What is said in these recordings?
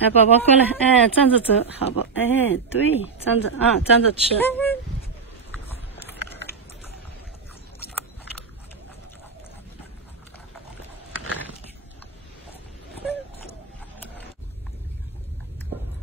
来，宝宝过来，哎，站着走，好不？哎，对，站着啊，站着吃。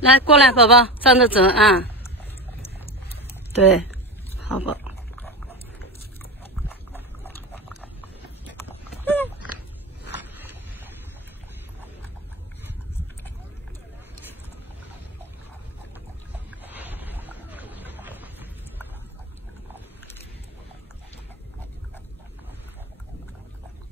来，过来，宝宝，站着走啊。对，好不？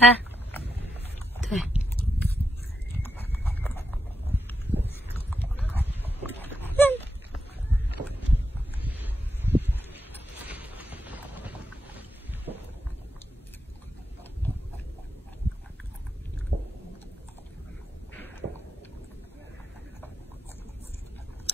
哎，对。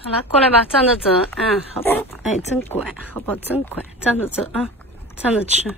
好了，过来吧，站着走，嗯，好宝，哎，真乖，好宝真乖，站着走啊，站着吃。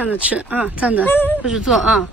站着吃啊，站着，不许坐啊。